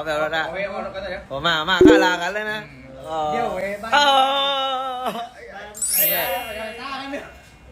เอาไปเอาละเอาไปเอาแล้วก็ได้ผมมามาฆ่าลากันเลยนะเดี๋ยวเว้ยบ้าน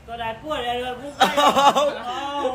ก็ได้พูดอะไรเลยพูดไป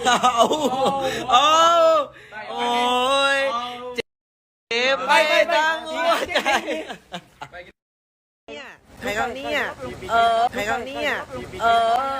เอาเอาโอ้ยเจ็บไปตั้งหัวใจใครเขาเนี่ยเออใครเขาเนี่ยเอ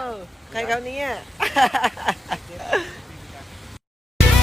อใครเขาเนี่ย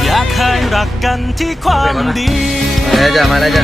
อยากให้รักกันที่ความดี มาแล้วจ้ะมาแล้วจ้ะ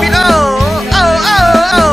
พี่โอ้โอ้โอ้โอ้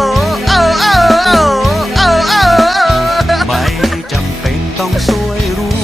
โอ้โอ้โอ้โอ้โอ้ไม่จำเป็นต้องสวยรู้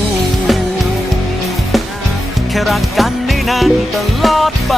แค่รักกันได้นานตลอดไป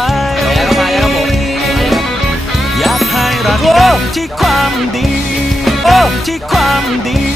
อยากให้รักกันที่ความดีที่ความดี